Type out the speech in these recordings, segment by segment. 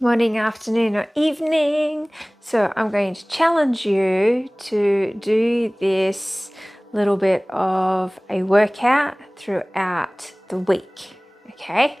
morning, afternoon, or evening. So, I'm going to challenge you to do this little bit of a workout throughout the week. Okay,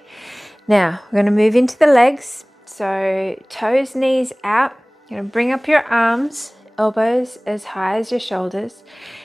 now we're going to move into the legs. So, toes, knees out. You're going to bring up your arms, elbows as high as your shoulders,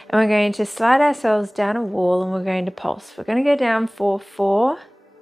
and we're going to slide ourselves down a wall and we're going to pulse. We're going to go down for four,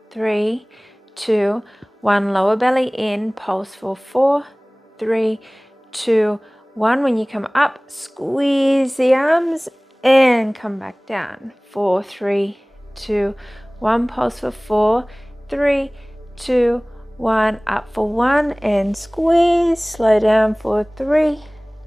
three, two, one. Lower belly in, pulse for four, three, two, one. When you come up, squeeze the arms and come back down. Four, three, two, one. Pulse for four, three, two, one. Up for one and squeeze. Slow down for three,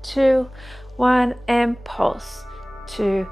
two, one, and pulse. Two,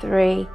three,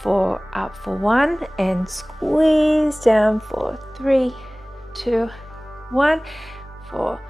four. Up for one and squeeze down for three, two, one. Four,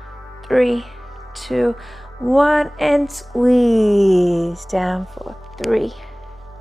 three, two, one, and squeeze down for three,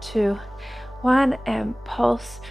two, one, and pulse.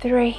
Three,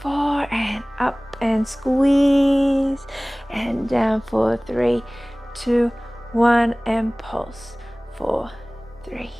four, and up and squeeze, and down for three, two, one, and pulse. Four, three,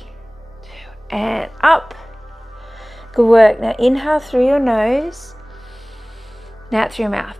two, and up. Good work. Now inhale through your nose, now out through your mouth.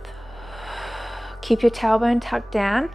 Keep your tailbone tucked down,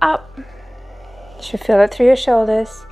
up. You should feel it through your shoulders.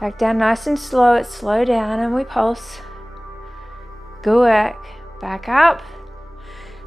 Back down nice and slow. It's slow down and we pulse. Good work. Back up.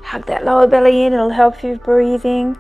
Hug that lower belly in. It'll help you breathing.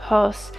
Pulse.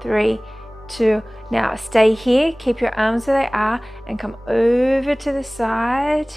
Three, two. Now stay here. Keep your arms where they are and come over to the side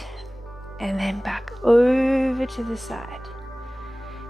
and then back over to the side.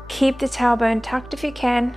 Keep the tailbone tucked if you can.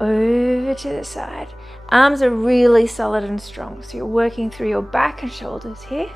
Over to the side. Arms are really solid and strong, so you're working through your back and shoulders here.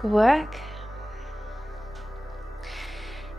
Good work.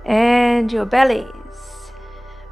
And your bellies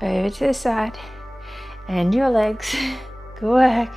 over to the side, and your legs. Good work.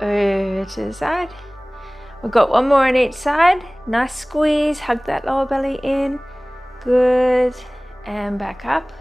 Over to the side. We've got one more on each side. Nice squeeze. Hug that lower belly in. Good. And back up.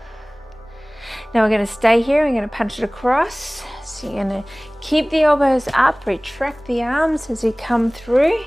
Now we're going to stay here. We're going to punch it across. So you're going to keep the elbows up, retract the arms as you come through.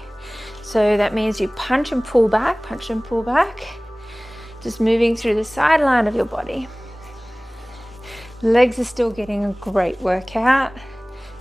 So that means you punch and pull back, punch and pull back. Just moving through the sideline of your body. Legs are still getting a great workout.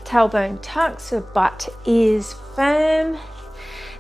Tailbone tucks, so butt is firm.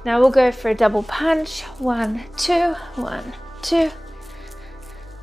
Now we'll go for a double punch. One, two, one, two,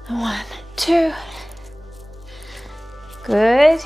one, two. Good.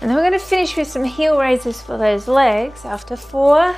And then we're going to finish with some heel raises for those legs after four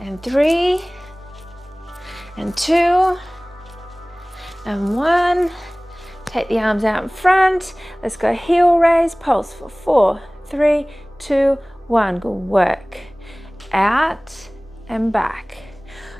and three and two and one. Take the arms out in front. Let's go heel raise, pulse for four, three, two, one. Good work. Out and back.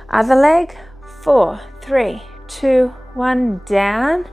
Other leg, four, three, two, one. Down,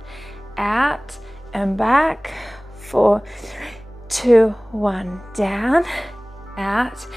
out and back. Four, three, two, one. Down, out.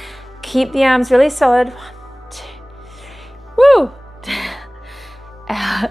Keep the arms really solid. One, two, woo. Out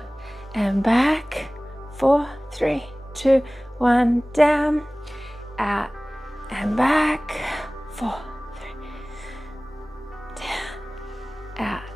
and back. Four, three, two, one. Down, out and back. Four, three, down, out. Ah,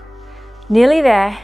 nearly there.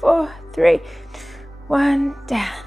Four, three, one. Down,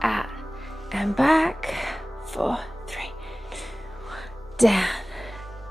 out ah, and back. Four, three, down,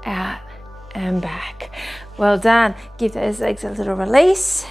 out, ah, and back. Well done. Give those legs a little release.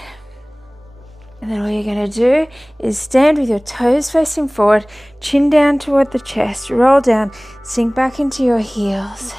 And then all you're going to do is stand with your toes facing forward, chin down toward the chest, roll down, sink back into your heels.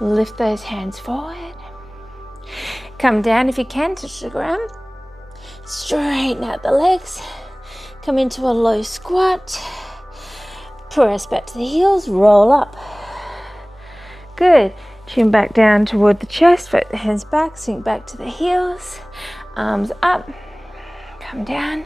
Lift those hands forward. Come down if you can, touch the ground. Straighten out the legs. Come into a low squat. Press back to the heels, roll up. Good. Chin back down toward the chest, put the hands back, sink back to the heels, arms up come down,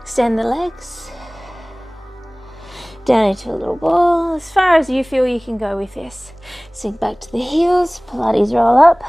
extend the legs, down into a little ball, as far as you feel you can go with this. Sink back to the heels, Pilates roll up.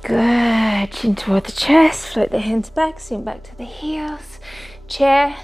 Good, chin toward the chest, float the hands back, sink back to the heels, chair.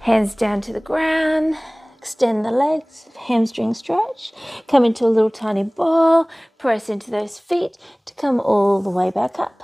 Hands down to the ground. Extend the legs, hamstring stretch. Come into a little tiny ball. Press into those feet to come all the way back up.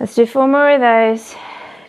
Let's do four more of those.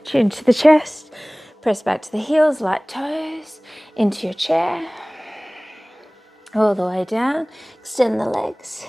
Chin to the chest. Press back to the heels, light toes, into your chair. All the way down. Extend the legs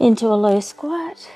into a low squat.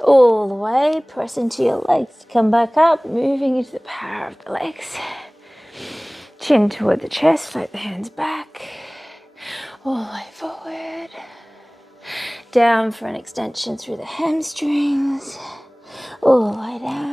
All the way, press into your legs. Come back up, moving into the power of the legs. Chin toward the chest, float the hands back. All the way forward. Down for an extension through the hamstrings. All the way down.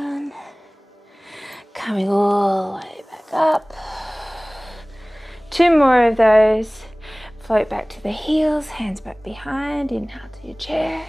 Coming all the way back up. Two more of those. Float back to the heels, hands back behind. Inhale to your chair.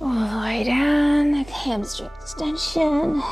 All the way down, hamstring extension.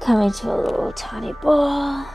Coming to a little tiny ball.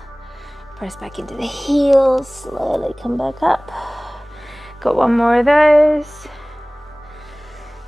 Press back into the heels, slowly come back up. Got one more of those.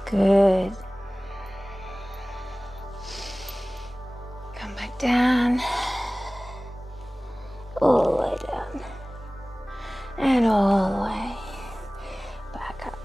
Good. Down. All the way down. And all the way back up.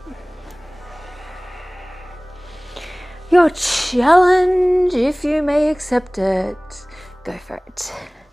Your challenge, if you may accept it, go for it.